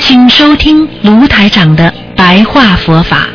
请收听卢台长的白话佛法。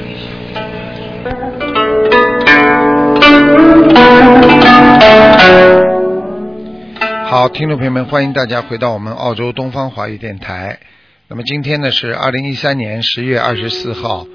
好，听众朋友们，欢迎大家回到我们澳洲东方华语电台。那么今天呢是二零一三年十月二十四号，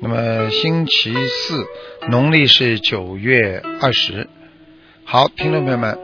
那么星期四，农历是九月二十。好，听众朋友们，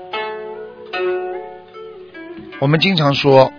我们经常说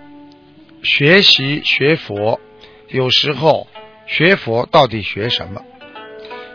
学习学佛，有时候学佛到底学什么？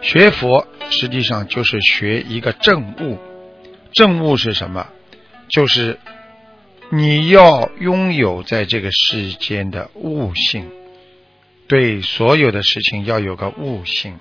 学佛实际上就是学一个正悟。正悟是什么？就是你要拥有在这个世间的悟性，对所有的事情要有个悟性。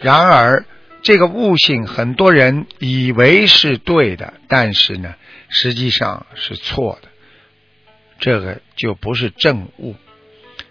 然而，这个悟性很多人以为是对的，但是呢，实际上是错的。这个就不是正悟。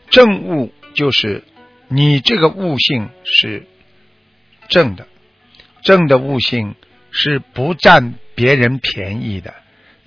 正悟就是你这个悟性是正的，正的悟性是不占别人便宜的。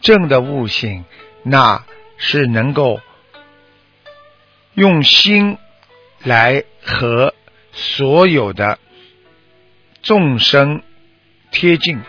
正的悟性，那是能够用心来和所有的众生贴近，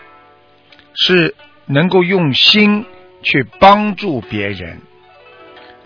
是能够用心去帮助别人。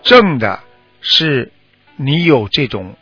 正的是你有这种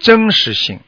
真实性。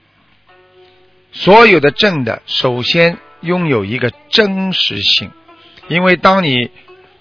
所有的正的，首先拥有一个真实性，因为当你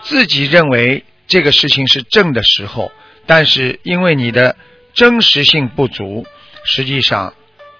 自己认为这个事情是正的时候，但是因为你的真实性不足，实际上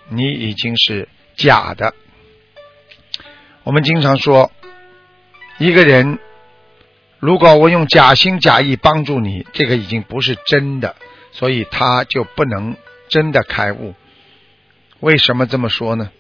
你已经是假的。我们经常说，一个人如果我用假心假意帮助你，这个已经不是真的，所以他就不能真的开悟。为什么这么说呢？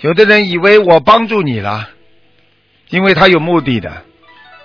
有的人以为我帮助你了，因为他有目的的。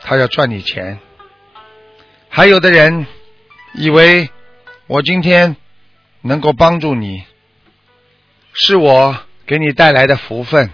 他要赚你钱，还有的人以为我今天能够帮助你，是我给你带来的福分，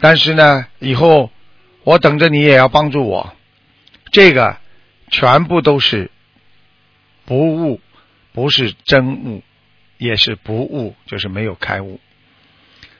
但是呢，以后我等着你也要帮助我，这个全部都是不悟，不是真悟，也是不悟，就是没有开悟。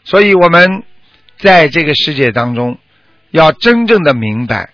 所以我们在这个世界当中，要真正的明白。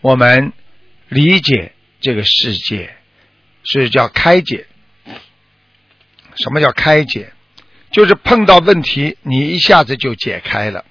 我们理解这个世界是叫开解。什么叫开解？就是碰到问题，你一下子就解开了；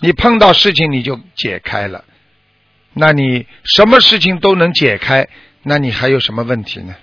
你碰到事情，你就解开了。那你什么事情都能解开，那你还有什么问题呢？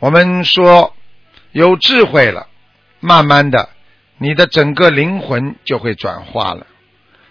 我们说有智慧了，慢慢的，你的整个灵魂就会转化了。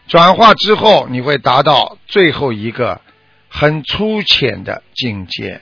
转化之后，你会达到最后一个很粗浅的境界。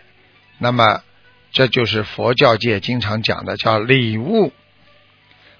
那么，这就是佛教界经常讲的，叫理悟。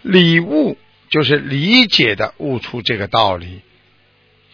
理悟就是理解的悟出这个道理。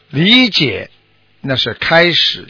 理解那是开始，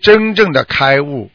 真正的开悟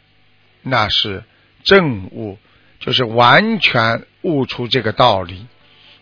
那是正悟，就是完全悟出这个道理。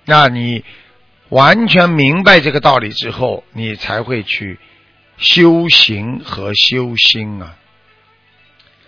那你。完全明白这个道理之后，你才会去修行和修心啊。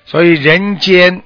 所以人间，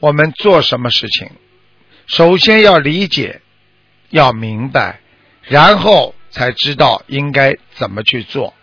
我们做什么事情，首先要理解，要明白，然后才知道应该怎么去做。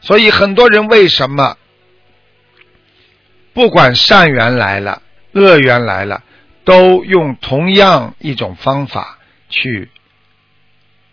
所以很多人为什么不管善缘来了、恶缘来了，都用同样一种方法？去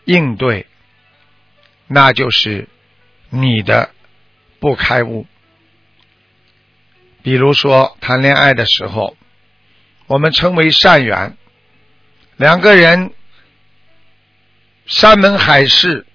应对，那就是你的不开悟。比如说谈恋爱的时候，我们称为善缘，两个人山盟海誓，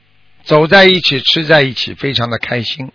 走在一起，吃在一起，非常的开心。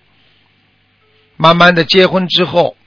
慢慢的结婚之后，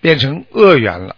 变成恶缘了，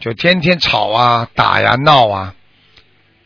就天天吵啊、打呀、闹啊。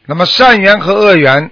那么善缘和恶缘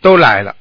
都来了，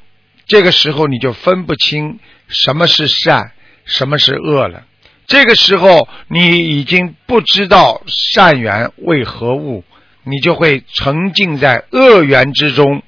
这个时候你就分不清什么是善，什么是恶了。这个时候你已经不知道善缘为何物，你就会沉浸在恶缘之中，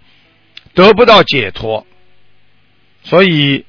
得不到解脱。所以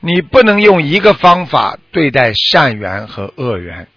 你不能用一个方法对待善缘和恶缘。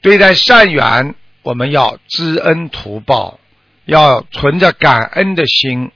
对待善缘，我们要知恩图报，要存着感恩的心；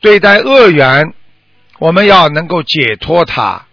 对待恶缘，我们要能够解脱它。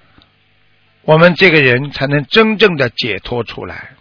我们这个人才能真正的解脱出来，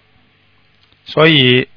所以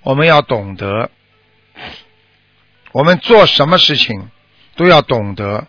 我们要懂得，我们做什么事情都要懂得，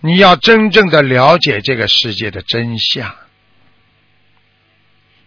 你要真正的了解这个世界的真相。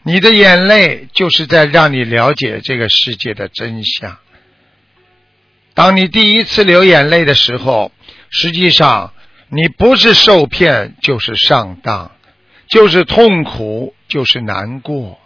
你的眼泪就是在让你了解这个世界的真相。当你第一次流眼泪的时候，实际上你不是受骗就是上当。就是痛苦，就是难过。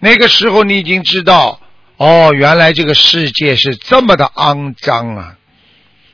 那个时候，你已经知道，哦，原来这个世界是这么的肮脏啊！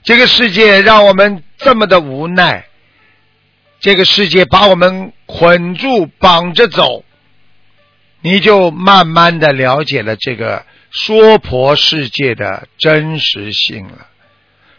这个世界让我们这么的无奈，这个世界把我们捆住、绑着走，你就慢慢的了解了这个娑婆世界的真实性了。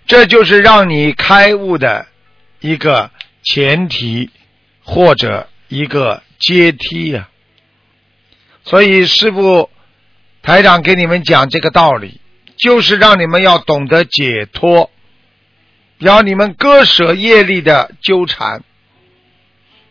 这就是让你开悟的一个前提。或者一个阶梯呀，所以师傅台长给你们讲这个道理，就是让你们要懂得解脱，要你们割舍业力的纠缠。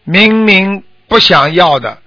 明明不想要的，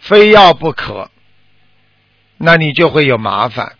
非要不可，那你就会有麻烦。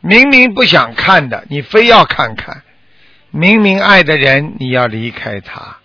明明不想看的，你非要看看；明明爱的人，你要离开他。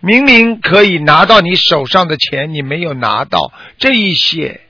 明明可以拿到你手上的钱，你没有拿到，这一些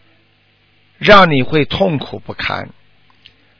让你会痛苦不堪，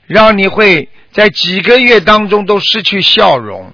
让你会在几个月当中都失去笑容，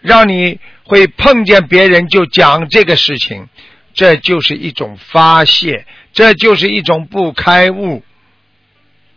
让你会碰见别人就讲这个事情，这就是一种发泄，这就是一种不开悟，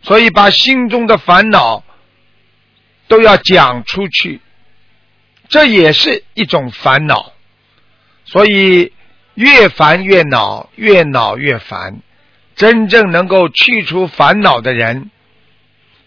所以把心中的烦恼都要讲出去，这也是一种烦恼。所以越烦越恼，越恼越烦。真正能够去除烦恼的人，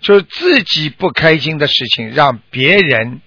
就是自己不开心的事情，让别人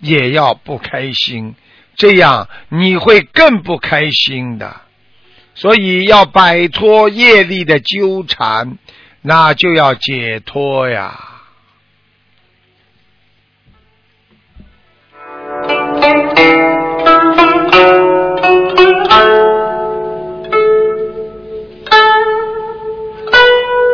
也要不开心，这样你会更不开心的。所以要摆脱业力的纠缠，那就要解脱呀。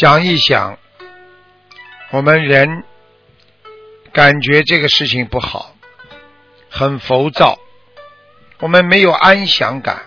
想一想，我们人感觉这个事情不好，很浮躁，我们没有安详感。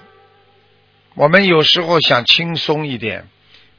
我们有时候想轻松一点、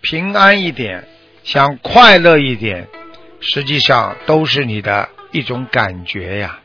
平安一点、想快乐一点，实际上都是你的一种感觉呀。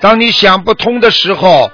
当你想不通的时候，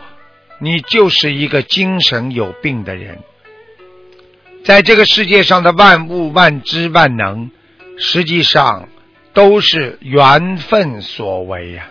你就是一个精神有病的人。在这个世界上的万物、万知、万能，实际上都是缘分所为呀。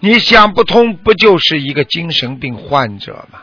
你想不通，不就是一个精神病患者吗？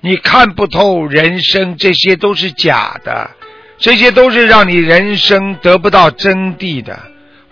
你看不透人生，这些都是假的，这些都是让你人生得不到真谛的。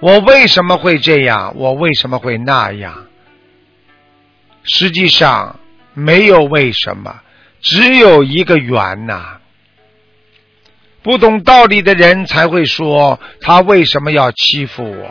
我为什么会这样？我为什么会那样？实际上没有为什么。只有一个缘呐！不懂道理的人才会说他为什么要欺负我？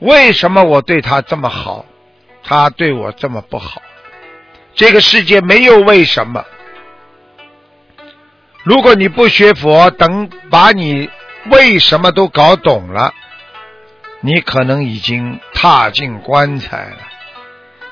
为什么我对他这么好，他对我这么不好？这个世界没有为什么。如果你不学佛，等把你为什么都搞懂了，你可能已经踏进棺材了。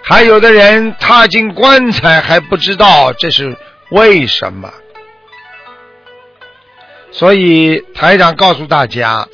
还有的人踏进棺材还不知道这是为什么，所以台长告诉大家，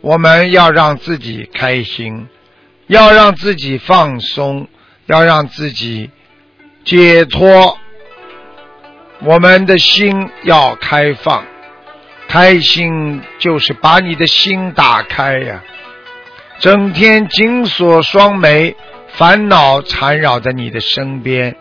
我们要让自己开心，要让自己放松，要让自己解脱，我们的心要开放，开心就是把你的心打开呀。整天紧锁双眉，烦恼缠绕在你的身边，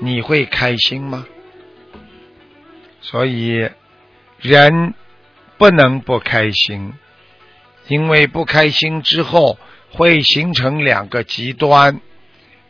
你会开心吗？所以，人不能不开心，因为不开心之后会形成两个极端，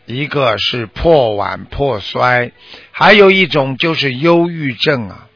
一个是破碗破摔，还有一种就是忧郁症啊。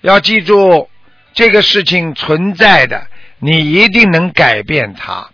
要记住，这个事情存在的。你一定能改变它，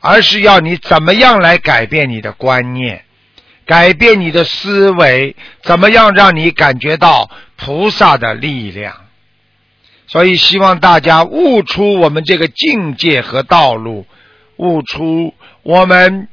而是要你怎么样来改变你的观念，改变你的思维，怎么样让你感觉到菩萨的力量？所以希望大家悟出我们这个境界和道路，悟出我们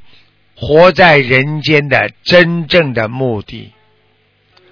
活在人间的真正的目的。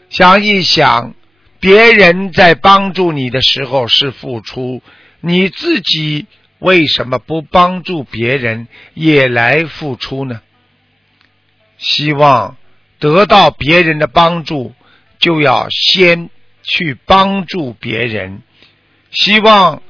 想一想，别人在帮助你的时候是付出。你自己为什么不帮助别人也来付出呢？希望得到别人的帮助，就要先去帮助别人。希望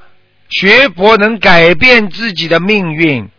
学佛能改变自己的命运，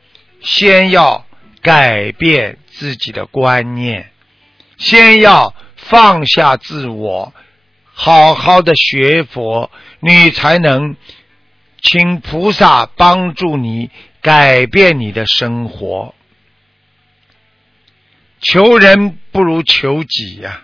先要改变自己的观念，先要放下自我，好好的学佛，你才能。请菩萨帮助你改变你的生活。求人不如求己呀，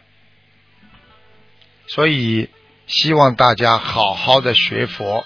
所以希望大家好好的学佛，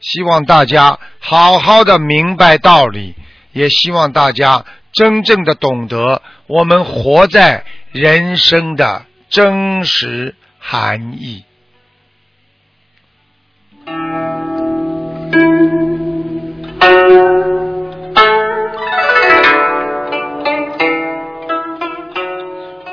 希望大家好好的明白道理，也希望大家真正的懂得我们活在人生的真实含义。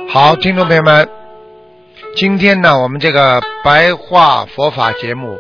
好，听众朋友们，今天呢，我们这个白话佛法节目，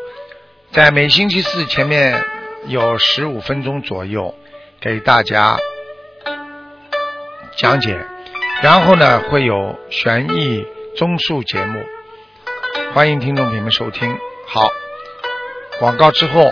在每星期四前面有十五分钟左右给大家讲解，然后呢会有玄义综述节目，欢迎听众朋友们收听。好，广告之后，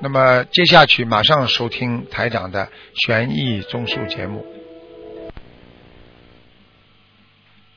那么接下去马上收听台长的悬疑综述节目。